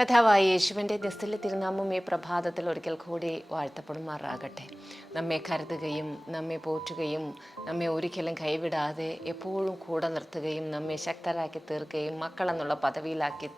കഥാവായ യേശുവിന്റെ നിസ്തുല്യ തിരുനാമം ഈ പ്രഭാതത്തിൽ ഒരിക്കൽ കൂടി വാഴ്ത്തപ്പെടുമാറാകട്ടെ. നമ്മെ കരുതുകയും നമ്മെ പോറ്റുകയും നമ്മെ ഒരിക്കലും കൈവിടാതെ എപ്പോഴും കൂടെ നിർത്തുകയും നമ്മെ ശക്തരാക്കി തീർക്കുകയും മക്കളെന്നുള്ള പദവിയിലാക്കി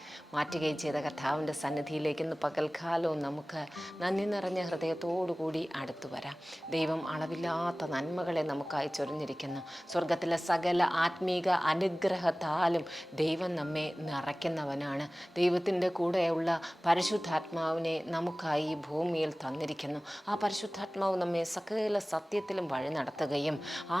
മാറ്റുകയും ചെയ്ത കർത്താവിന്റെ സന്നിധിയിലേക്ക് ഇന്ന് പകൽക്കാലവും നമുക്ക് നന്ദി നിറഞ്ഞ ഹൃദയത്തോടുകൂടി അടുത്തു വരാം. ദൈവം അളവില്ലാത്ത നന്മകളെ നമുക്കായി ചൊരിഞ്ഞിരിക്കുന്നു. സ്വർഗത്തിലെ സകല ആത്മീക അനുഗ്രഹത്താലും ദൈവം നമ്മെ നിറയ്ക്കുന്നവനാണ്. ദൈവത്തിന്റെ കൂടെയുള്ള പരിശുദ്ധാത്മാവിനെ നമുക്കായി ഭൂമിയിൽ തന്നിരിക്കുന്നു. ആ പരിശുദ്ധാത്മാവ് നമ്മെ സകല സത്യത്തിലും വഴി നടത്തുകയും ആ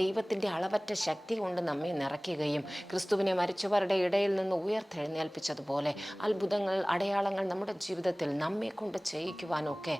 ദൈവത്തിന്റെ അളവറ്റ ശക്തി കൊണ്ട് നമ്മെ നിറയ്ക്കുകയും ക്രിസ്തുവിനെ മരിച്ചവരുടെ ഇടയിൽ നിന്ന് ഉയർത്തെഴുന്നേൽപ്പിച്ചതുപോലെ അത്ഭുതങ്ങൾ അടയാളങ്ങൾ നമ്മുടെ ജീവിതത്തിൽ നമ്മെ കൊണ്ട് ചെയ്യിക്കുവാനൊക്കെ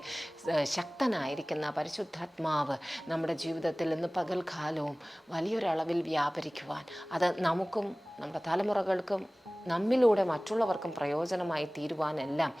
ശക്തനായിരിക്കുന്ന പരിശുദ്ധാത്മാവ് നമ്മുടെ ജീവിതത്തിൽ ഇന്ന് പകൽക്കാലവും വലിയൊരളവിൽ വ്യാപരിക്കുവാൻ അത് നമുക്കും നമ്മുടെ തലമുറകൾക്കും നമ്മിലൂടെ മറ്റുള്ളവർക്കും പ്രയോജനമായി തീരുവാനെല്ലാം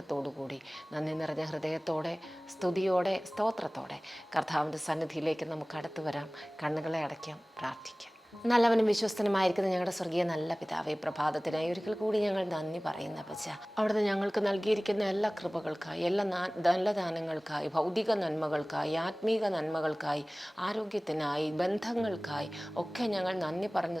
കൂടി നന്ദി നിറഞ്ഞ ഹൃദയത്തോടെ സ്തുതിയോടെ സ്തോത്രത്തോടെ കർത്താവിന്റെ സന്നിധിയിലേക്ക് നമുക്ക് അടുത്തു വരാം. കണ്ണുകളെ അടയ്ക്കാം പ്രാർത്ഥിക്കാം. നല്ലവനും വിശ്വസ്തനുമായിരിക്കുന്ന ഞങ്ങളുടെ സ്വർഗീയ നല്ല പിതാവേ പ്രഭാതത്തിനായി ഒരിക്കൽ കൂടി ഞങ്ങൾ നന്ദി പറയുന്ന പച്ച അവിടുന്ന് ഞങ്ങൾക്ക് നൽകിയിരിക്കുന്ന എല്ലാ കൃപകൾക്കായി എല്ലാ നല്ല ദാനങ്ങൾക്കായി ഭൗതിക നന്മകൾക്കായി ആത്മീക നന്മകൾക്കായി ആരോഗ്യത്തിനായി ബന്ധങ്ങൾക്കായി ഒക്കെ ഞങ്ങൾ നന്ദി പറഞ്ഞ്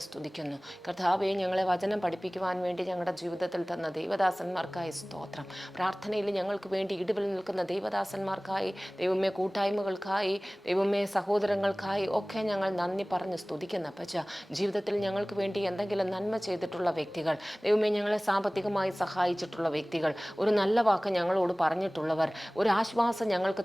സ്തുതിക്കുന്നു. കർത്താവെ ഞങ്ങളെ വചനം പഠിപ്പിക്കുവാൻ വേണ്ടി ഞങ്ങളുടെ ജീവിതത്തിൽ തന്ന ദൈവദാസന്മാർക്കായി സ്തോത്രം. പ്രാർത്ഥനയിൽ ഞങ്ങൾക്ക് വേണ്ടി ഇടിവിൽ നിൽക്കുന്ന ദൈവദാസന്മാർക്കായി ദൈവമേ കൂട്ടായ്മകൾക്കായി ദൈവമേ സഹോദരങ്ങൾക്കായി ഒക്കെ ഞങ്ങൾ നന്ദി പറഞ്ഞ് സ്തുതിക്കുന്ന പച്ച ജീവിതത്തിൽ ഞങ്ങൾക്ക് വേണ്ടി എന്തെങ്കിലും നന്മ ചെയ്തിട്ടുള്ള വ്യക്തികൾ ദൈവമേ ഞങ്ങളെ സാമ്പത്തികമായി സഹായിച്ചിട്ടുള്ള വ്യക്തികൾ ഒരു നല്ല വാക്ക് ഞങ്ങളോട് പറഞ്ഞിട്ടുള്ളവർ ഒരു ആശ്വാസം ഞങ്ങൾക്ക്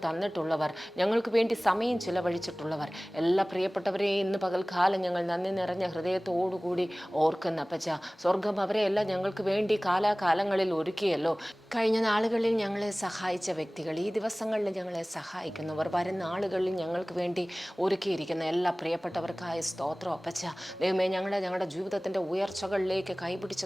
തന്നിട്ടുള്ളവർ ഞങ്ങൾക്ക് വേണ്ടി സമയം ചിലവഴിച്ചിട്ടുള്ളവർ. എല്ലാ പ്രിയപ്പെട്ടവരെയും ഇന്ന് പകൽക്കാലം ഞങ്ങൾ നന്ദി നിറഞ്ഞ ഹൃദയത്തോടുകൂടി ഓർക്കുന്ന പച്ച സ്വർഗം അവരെയെല്ലാം ഞങ്ങൾക്ക് വേണ്ടി കാലാകാലങ്ങളിൽ ഒരുക്കിയല്ലോ. കഴിഞ്ഞ നാളുകളിൽ ഞങ്ങളെ സഹായിച്ച വ്യക്തികൾ ഈ ദിവസങ്ങളിൽ ഞങ്ങളെ സഹായിക്കുന്നവർ വരുന്ന ആളുകളിൽ ഞങ്ങൾക്ക് വേണ്ടി ഒരുക്കിയിരിക്കുന്ന എല്ലാ പ്രിയപ്പെട്ടവർക്കായ സ്തോത്രം അപ്പച്ച. ദൈവമേ ഞങ്ങളെ ഞങ്ങളുടെ ജീവിതത്തിന്റെ ഉയർച്ചകളിലേക്ക് കൈപിടിച്ച്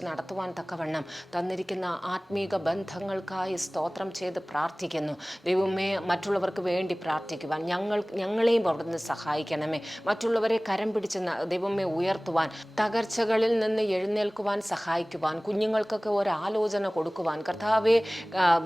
നടത്തുവാൻ തക്കവണ്ണം തന്നിരിക്കുന്ന ആത്മീക ബന്ധങ്ങൾക്കായി സ്തോത്രം ചെയ്ത് പ്രാർത്ഥിക്കുന്നു. ദൈവമേ മറ്റുള്ളവർക്ക് വേണ്ടി പ്രാർത്ഥിക്കുവാൻ ഞങ്ങൾ ഞങ്ങളെയും അവിടുന്ന് സഹായിക്കണമേ. മറ്റുള്ളവരെ കരം പിടിച്ച് ദൈവമേ ഉയർത്തുവാൻ തകർച്ചകളിൽ നിന്ന് എഴുന്നേൽക്കുവാൻ സഹായിക്കുവാൻ കുഞ്ഞുങ്ങൾക്കൊക്കെ ഒരു ആലോചന കൊടുക്കുവാൻ കർത്താവെ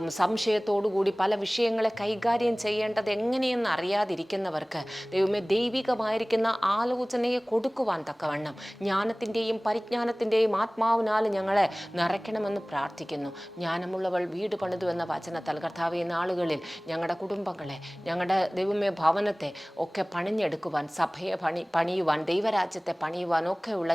സംശയത്തോടുകൂടി പല വിഷയങ്ങളെ കൈകാര്യം ചെയ്യേണ്ടത് എങ്ങനെയെന്ന് അറിയാതിരിക്കുന്നവർക്ക് ദൈവമേ ദൈവികമായിരിക്കുന്ന ആലോചനയെ കൊടുക്കുവാൻ തക്കവണ്ണം ജ്ഞാനത്തിന്റെയും പരിജ്ഞാനത്തിന്റെയും ആത്മാവിനാൽ ഞങ്ങളെ നിറയ്ക്കണമെന്ന് പ്രാർത്ഥിക്കുന്നു. ജ്ഞാനമുള്ളവൾ വീട് പണിതു എന്ന വചനത്താൽ കർത്താവ് ഈ നാളുകളിൽ ഞങ്ങളുടെ കുടുംബങ്ങളെ ഞങ്ങളുടെ ദൈവമേ ഭവനത്തെ ഒക്കെ പണിഞ്ഞെടുക്കുവാൻ സഭയെ പണി പണിയുവാൻ ദൈവരാജ്യത്തെ പണിയുവാൻ ഒക്കെയുള്ള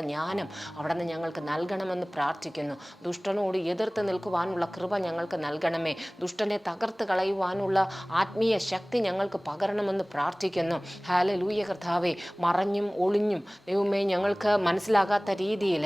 ജ്ഞാനം അവിടെ നിന്ന് ഞങ്ങൾക്ക് നൽകണമെന്ന് പ്രാർത്ഥിക്കുന്നു. ദുഷ്ടനോട് എതിർത്ത് നിൽക്കുവാനുള്ള കൃപ ഞങ്ങൾക്ക് നൽകണമേ. ദുഷ്ടനെ തകർത്ത് കളയുവാനുള്ള ആത്മീയ ശക്തി ഞങ്ങൾക്ക് പകരണമെന്ന് പ്രാർത്ഥിക്കുന്നു. ഹാല ലൂയ കർത്താവെ. മറഞ്ഞും ഒളിഞ്ഞും ദൈവമേ ഞങ്ങൾക്ക് മനസ്സിലാകാത്ത രീതിയിൽ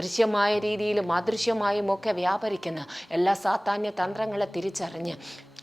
ദൃശ്യമായ രീതിയിലും അദൃശ്യമായും ഒക്കെ വ്യാപരിക്കുന്ന. എല്ലാ സാത്താന്യ തന്ത്രങ്ങളെ തിരിച്ചറിഞ്ഞ്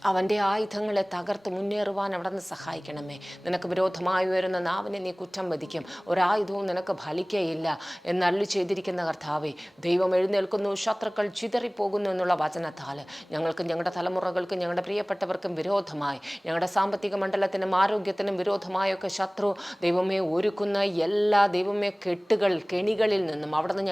അവന്റെ ആയുധങ്ങളെ തകർത്ത് മുന്നേറുവാൻ അവിടെ നിന്ന് സഹായിക്കണമേ. നിനക്ക് വിരോധമായി വരുന്ന നാവിനെ നീ കുറ്റം വധിക്കും. ഒരായുധവും നിനക്ക് ഫലിക്കയില്ല എന്നല്ലു ചെയ്തിരിക്കുന്ന കർത്താവെ ദൈവം എഴുന്നേൽക്കുന്നു ശത്രുക്കൾ ചിതറിപ്പോകുന്നു എന്നുള്ള വചനത്താൽ ഞങ്ങൾക്കും ഞങ്ങളുടെ തലമുറകൾക്കും ഞങ്ങളുടെ പ്രിയപ്പെട്ടവർക്കും വിരോധമായി ഞങ്ങളുടെ സാമ്പത്തിക മണ്ഡലത്തിനും ആരോഗ്യത്തിനും വിരോധമായൊക്കെ ശത്രു ദൈവമേ ഒരുക്കുന്ന എല്ലാ ദൈവമേ കെട്ടുകൾ കെണികളിൽ നിന്നും അവിടെ നിന്ന്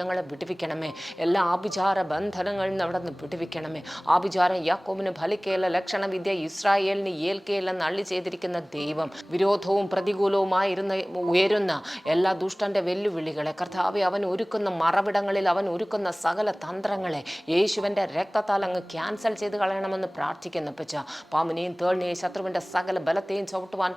ഞങ്ങളെ വിടുവിക്കണമേ. എല്ലാ ആഭിചാര ബന്ധനങ്ങളിൽ നിന്ന് അവിടെ നിന്ന് വിടുവിക്കണമേ. ആഭിചാരം യാക്കോബിന് ഫലിക്കയില്ല ലക്ഷണവിദ്യ ഇസ്രായേലിന് ഏൽക്കയില്ലെന്ന് അള്ളി ചെയ്തിരിക്കുന്ന ദൈവം. വിരോധവും പ്രതികൂലവുമായിരുന്ന ഉയരുന്ന എല്ലാ ദുഷ്ടന്റെ വെല്ലുവിളികളെ കർത്താവെ അവൻ ഒരുക്കുന്ന മറവിടങ്ങളിൽ അവൻ ഒരുക്കുന്ന സകല തന്ത്രങ്ങളെ യേശുവിന്റെ രക്തത്താൽ അങ്ങ് ക്യാൻസൽ ചെയ്ത് കളയണമെന്ന് പ്രാർത്ഥിക്കുന്ന പച്ച പാമ്പിനെയും തേളിനെയും ശത്രുവിന്റെ സകല ബലത്തെയും ചവിട്ടുവാൻ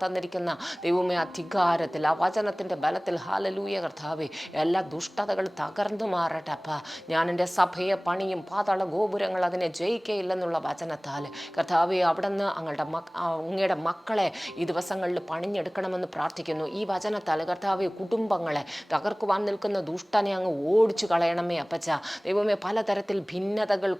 തന്നിരിക്കുന്ന ദൈവമേ അധികാരത്തിൽ ആ വചനത്തിന്റെ ബലത്തിൽ ഹാലലൂയ കർത്താവെ എല്ലാ ദുഷ്ടതകൾ തകർന്നു മാറട്ടെ അപ്പ. ഞാൻ എന്റെ സഭയെ പണിയും പാതാള ഗോപുരങ്ങൾ അതിനെ ജയിക്കയില്ലെന്നുള്ള വചനത്താൽ കർത്താവെ അവിടെ നിന്ന് അങ്ങയുടെ അങ്ങയുടെ മക്കളെ ഈ ദിവസങ്ങളിൽ പണിഞ്ഞെടുക്കണമെന്ന് പ്രാർത്ഥിക്കുന്നു. ഈ വചനത്താൽ കർത്താവെ കുടുംബങ്ങളെ തകർക്കുവാൻ നിൽക്കുന്ന ദുഷ്ടനെ അങ്ങ് ഓടിച്ചു കളയണമേ അപ്പച്ച. ദൈവമേ പലതരത്തിൽ ഭിന്നതകൾ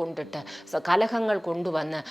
കൊണ്ടിട്ട് കലഹങ്ങൾ കൊണ്ടുവന്ന്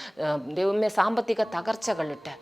ദൈവമേ സാമ്പത്തിക തകർച്ചകളിട്ട്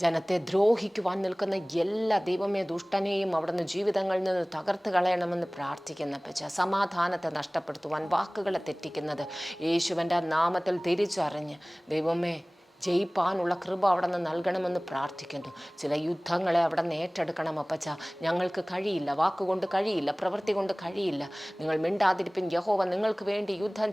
ജനത്തെ ദ്രോഹിക്കുവാൻ നിൽക്കുന്ന എല്ലാ ദൈവമേ ദുഷ്ടനെയും അവിടുന്ന് ജീവിതങ്ങളിൽ നിന്ന് തകർത്ത് കളയണമെന്ന് പ്രാർത്ഥിക്കുന്ന പച്ച സമാധാനത്തെ നഷ്ടപ്പെടുത്തുവാൻ വാക്കുകളെ തെറ്റിക്കുന്നത് യേശുവിന്റെ നാമത്തിൽ തിരിച്ചറിഞ്ഞ് ദൈവമേ ജയിപ്പാനുള്ള കൃപ അവിടെ നിന്ന് നൽകണമെന്ന് പ്രാർത്ഥിക്കുന്നു. ചില യുദ്ധങ്ങളെ അവിടെ നിന്ന് ഏറ്റെടുക്കണം അപ്പച്ച. ഞങ്ങൾക്ക് കഴിയില്ല. വാക്കുകൊണ്ട് കഴിയില്ല. പ്രവൃത്തി കൊണ്ട് കഴിയില്ല. നിങ്ങൾ മിണ്ടാതിരിപ്പിൻ യഹോവ നിങ്ങൾക്ക് വേണ്ടി യുദ്ധം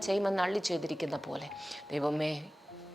ചെയ്യുമെന്ന് അള്ളി ചെയ്തിരിക്കുന്ന പോലെ. ദൈവമേ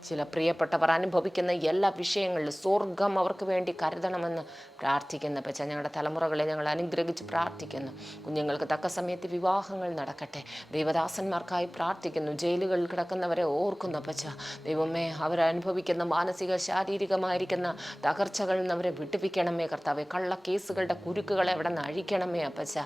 ചില പ്രിയപ്പെട്ടവർ അനുഭവിക്കുന്ന എല്ലാ വിഷയങ്ങളിലും സ്വർഗം അവർക്ക് വേണ്ടി കരുതണമെന്ന് പ്രാർത്ഥിക്കുന്ന. പച്ച ഞങ്ങളുടെ തലമുറകളെ ഞങ്ങൾ അനുഗ്രഹിച്ച് പ്രാർത്ഥിക്കുന്നു. കുഞ്ഞുങ്ങൾക്ക് തക്ക സമയത്ത് വിവാഹങ്ങൾ നടക്കട്ടെ. ദൈവദാസന്മാർക്കായി പ്രാർത്ഥിക്കുന്നു. ജയിലുകളിൽ കിടക്കുന്നവരെ ഓർക്കുന്ന. പച്ച ദൈവമേ അവരനുഭവിക്കുന്ന മാനസിക ശാരീരികമായിരിക്കുന്ന തകർച്ചകളിൽ നിന്ന് അവരെ വിട്ടുപിക്കണമേ കർത്താവെ. കള്ള കേസുകളുടെ കുരുക്കുകളെ അവിടെ നിന്ന് അഴിക്കണമേ അപ്പച്ച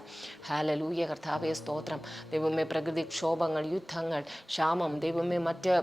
ഹാലലൂയ കർത്താവെ സ്തോത്രം. ദൈവമേ പ്രകൃതിക്ഷോഭങ്ങൾ യുദ്ധങ്ങൾ ക്ഷാമം ദൈവമേ മറ്റ്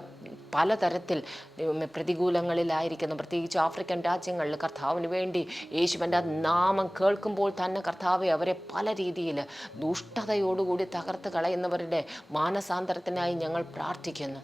പലതരത്തിൽ ദൈവമേ പ്രതികൂലങ്ങളിലായിരിക്കുന്നു. പ്രത്യേകിച്ച് ആഫ്രിക്കൻ രാജ്യങ്ങളിൽ കർത്താവിന് വേണ്ടി യേശുവിന്റെ നാമം കേൾക്കുമ്പോൾ തന്നെ കർത്താവെ അവരെ പല രീതിയിൽ ദുഷ്ടതയോടുകൂടി തകർത്ത് കളയുന്നവരുടെ മാനസാന്തരത്തിനായി ഞങ്ങൾ പ്രാർത്ഥിക്കുന്നു.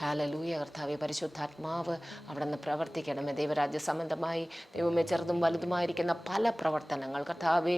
ഹാലലൂയ കർത്താവെ പരിശുദ്ധാത്മാവ് അവിടെ നിന്ന് പ്രവർത്തിക്കണമേ. ദൈവരാജ്യ സംബന്ധമായി ദൈവമേ ചെറുതും വലുതുമായിരിക്കുന്ന പല പ്രവർത്തനങ്ങൾ കർത്താവെ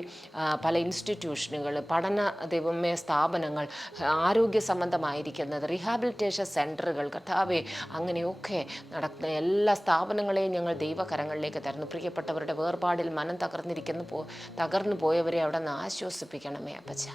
പല ഇൻസ്റ്റിറ്റ്യൂഷനുകൾ പഠന ദൈവമേ സ്ഥാപനങ്ങൾ ആരോഗ്യ സംബന്ധമായിരിക്കുന്നത് റീഹാബിലിറ്റേഷൻ സെന്ററുകൾ കർത്താവെ അങ്ങനെയൊക്കെ നടക്കുന്ന എല്ലാ സ്ഥാപനങ്ങളെയും ഞങ്ങൾ ദൈവകരങ്ങളിലേക്ക് തരുന്നു. പ്രിയപ്പെട്ടവരുടെ വേർപാടിൽ മനം തകർന്നിരിക്കുന്ന പോ തകർന്നു പോയവരെ അവിടെ നിന്ന് ആശ്വസിപ്പിക്കണമേ അപ്പച്ച.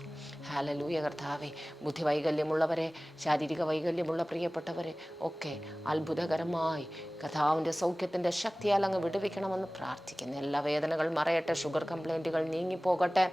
ഹാലലൂയ കർത്താവെ ബുദ്ധി വൈകല്യമുള്ളവരെ ശാരീരിക വൈകല്യമുള്ള പ്രിയപ്പെട്ടവരെ ഒക്കെ അത്ഭുതകരമായി കഥാവിന്റെ സൗഖ്യത്തിന്റെ ശക്തിയാൽ അങ്ങ് വിടുവിക്കണമെന്ന് പ്രാർത്ഥിക്കുന്നു. എല്ലാ വേദനകൾ മറയട്ടെ ഷുഗർ കംപ്ലൈന്റുകൾ നീങ്ങിപ്പോകട്ടെ.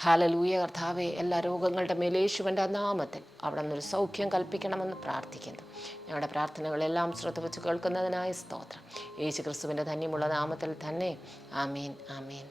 ഹാലലൂയ കർത്താവെ എല്ലാ രോഗങ്ങളുടെ മേലേശുവന്റെ നാമത്തിൽ അവിടെ നിന്നൊരു സൗഖ്യം കൽപ്പിക്കണമെന്ന് പ്രാർത്ഥിക്കുന്നു. ഞങ്ങളുടെ പ്രാർത്ഥനകളെല്ലാം ശ്രദ്ധ വെച്ച് കേൾക്കുന്നതിനായി സ്തോത്രം. യേശു ക്രിസ്തുവിന്റെ ധന്യമുള്ള നാമത്തിൽ തന്നെ ആമീൻ ആമീൻ.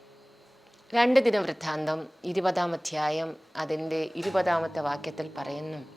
രണ്ട് ദിന വൃത്താന്തം ഇരുപതാം അധ്യായം അതിന്റെ ഇരുപതാമത്തെ വാക്യത്തിൽ പറയുന്നു.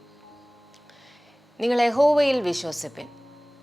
നിങ്ങൾ യഹോവയിൽ വിശ്വസിപ്പിൻ.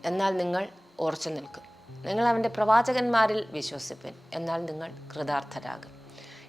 എന്നാൽ നിങ്ങൾ ഓർച്ചു നിൽക്കും. നിങ്ങൾ അവന്റെ പ്രവാചകന്മാരിൽ വിശ്വസിപ്പിൻ. എന്നാൽ നിങ്ങൾ കൃതാർത്ഥരാകും.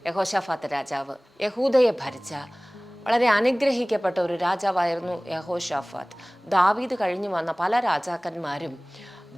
യഹോഷാഫാത്ത് രാജാവ് യഹൂദയെ ഭരിച്ച വളരെ അനുഗ്രഹിക്കപ്പെട്ട ഒരു രാജാവായിരുന്നു യഹോഷാഫാത്ത് ദാവീദ് കഴിഞ്ഞു വന്ന പല രാജാക്കന്മാരും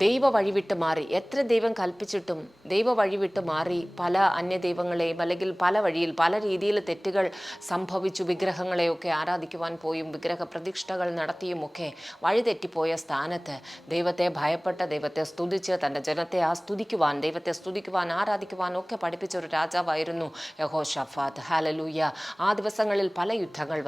ദൈവ വഴിവിട്ട് മാറി. എത്ര ദൈവം കൽപ്പിച്ചിട്ടും ദൈവ വഴിവിട്ട് മാറി പല അന്യദൈവങ്ങളെയും അല്ലെങ്കിൽ പല വഴിയിൽ പല രീതിയിൽ തെറ്റുകൾ സംഭവിച്ചു വിഗ്രഹങ്ങളെയൊക്കെ ആരാധിക്കുവാൻ പോയും വിഗ്രഹ പ്രതിഷ്ഠകൾ നടത്തിയും ഒക്കെ വഴിതെറ്റിപ്പോയ സ്ഥാനത്ത് ദൈവത്തെ ഭയപ്പെട്ട ദൈവത്തെ സ്തുതിച്ച് തന്റെ ജനത്തെ ആ സ്തുതിക്കുവാൻ ദൈവത്തെ സ്തുതിക്കുവാൻ ആരാധിക്കുവാൻ ഒക്കെ പഠിപ്പിച്ച ഒരു രാജാവായിരുന്നു യഹോ ഷഫാത്ത് ഹാലലൂയ ആ ദിവസങ്ങളിൽ പല യുദ്ധങ്ങൾ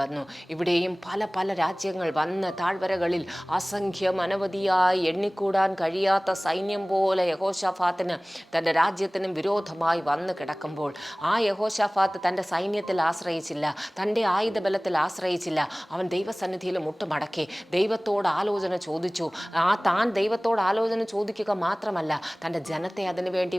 വന്നു. ഇവിടെയും പല പല രാജ്യങ്ങൾ വന്ന് താഴ്വരകളിൽ അസംഖ്യം അനവധിയായി എണ്ണിക്കൂടാൻ കഴിയാത്ത സൈന്യം പോലെ യഹോഷാഫാത്തിന് തന്റെ രാജ്യത്തിനും വിരോധമായി വന്ന് കിടക്കുമ്പോൾ ആ യഹോഷാഫാത്ത് തന്റെ സൈന്യത്തിൽ ആശ്രയിച്ചില്ല തന്റെ ആയുധബലത്തിൽ ആശ്രയിച്ചില്ല. അവൻ ദൈവസന്നിധിയിൽ മുട്ടുമടക്കി ദൈവത്തോട് ആലോചന ചോദിച്ചു. ആ താൻ ദൈവത്തോട് ആലോചന ചോദിക്കുക മാത്രമല്ല തന്റെ ജനത്തെ അതിനുവേണ്ടി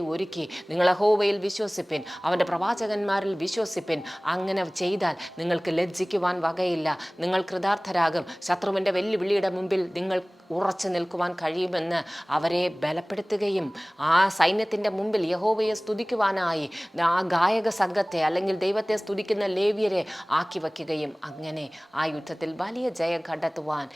ഒരുക്കി നിങ്ങൾ യഹോവയിൽ വിശ്വസിപ്പിൻ അവന്റെ പ്രവാചകന്മാരിൽ വിശ്വസിപ്പിൻ. അങ്ങനെ ചെയ്താൽ നിങ്ങൾക്ക് ലജ്ജിക്കുവാൻ വകയില്ല. നിങ്ങൾ കൃതാർത്ഥരാകും. ശത്രുവിന്റെ വെല്ലുവിളിയുടെ മുമ്പിൽ നിങ്ങൾ ഉറച്ചു നിൽക്കുവാൻ കഴിയുമെന്ന് അവരെ ബലപ്പെടുത്തുകയും ആ സൈന്യത്തിന്റെ മുമ്പിൽ യഹോവയെ സ്തുതിക്കുവാനായി ആ ഗായക സംഘത്തെ അല്ലെങ്കിൽ ദൈവത്തെ സ്തുതിക്കുന്ന ലേവ്യരെ ആക്കി വയ്ക്കുകയും അങ്ങനെ ആ യുദ്ധത്തിൽ വലിയ ജയം കണ്ടെത്തുവാൻ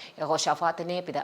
യഹോഷഫാത്തിനെ പിത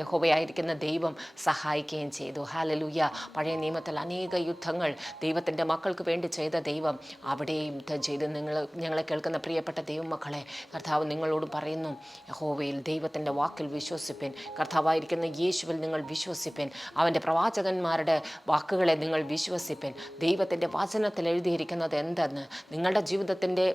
യഹോവയായിരിക്കുന്ന ദൈവം സഹായിക്കുകയും ചെയ്തു. ഹാലലൂയ പഴയ നിയമത്തിൽ അനേക യുദ്ധങ്ങൾ ദൈവത്തിന്റെ മക്കൾക്ക് വേണ്ടി ചെയ്ത ദൈവം അവിടെയും യുദ്ധം ചെയ്ത്. നിങ്ങൾ ഞങ്ങളെ കേൾക്കുന്ന പ്രിയപ്പെട്ട ദൈവമക്കളെ കർത്താവ് നിങ്ങളോട് പറയുന്നു യഹോവയിൽ ദൈവത്തിന്റെ വാക്കിൽ വിശ്വസിപ്പിൻ. കർത്താവായിരിക്കുന്ന യേശുവിൽ നിങ്ങൾ വിശ്വസിപ്പൻ. അവന്റെ പ്രവാചകന്മാരുടെ വാക്കുകളെ നിങ്ങൾ വിശ്വസിപ്പൻ. ദൈവത്തിന്റെ വചനത്തിൽ എഴുതിയിരിക്കുന്നത് എന്തെന്ന്? നിങ്ങളുടെ ജീവിതത്തിന്റെ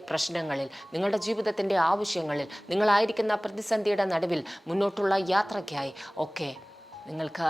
പ്രശ്നങ്ങളിൽ നിങ്ങളുടെ ജീവിതത്തിന്റെ ആവശ്യങ്ങളിൽ നിങ്ങളായിരിക്കുന്ന പ്രതിസന്ധിയുടെ നടുവിൽ മുന്നോട്ടുള്ള യാത്രയ്ക്കായി. ഒക്കെ നിങ്ങൾക്ക്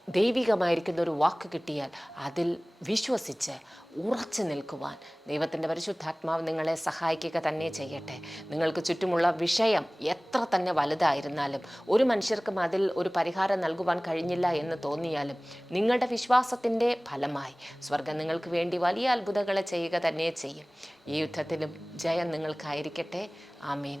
ദൈവികമായിരിക്കുന്ന ഒരു വാക്ക് കിട്ടിയാൽ അതിൽ വിശ്വസിച്ച് ഉറച്ചു നിൽക്കുവാൻ. ദൈവത്തിന്റെ പരിശുദ്ധാത്മാവ് നിങ്ങളെ സഹായിക്കുക തന്നെ ചെയ്യട്ടെ. നിങ്ങൾക്ക് ചുറ്റുമുള്ള വിഷയം എത്ര തന്നെ വലുതായിരുന്നാലും ഒരു മനുഷ്യർക്കും അതിൽ ഒരു പരിഹാരം നൽകുവാൻ കഴിഞ്ഞില്ല എന്ന് തോന്നിയാലും നിങ്ങളുടെ വിശ്വാസത്തിന്റെ ഫലമായി സ്വർഗം നിങ്ങൾക്ക് വേണ്ടി വലിയ അത്ഭുതങ്ങളെ ചെയ്യുക തന്നെ ചെയ്യും. ഈ യുദ്ധത്തിലും ജയം നിങ്ങൾക്കായിരിക്കട്ടെ. ആമേൻ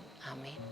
ആമേൻ.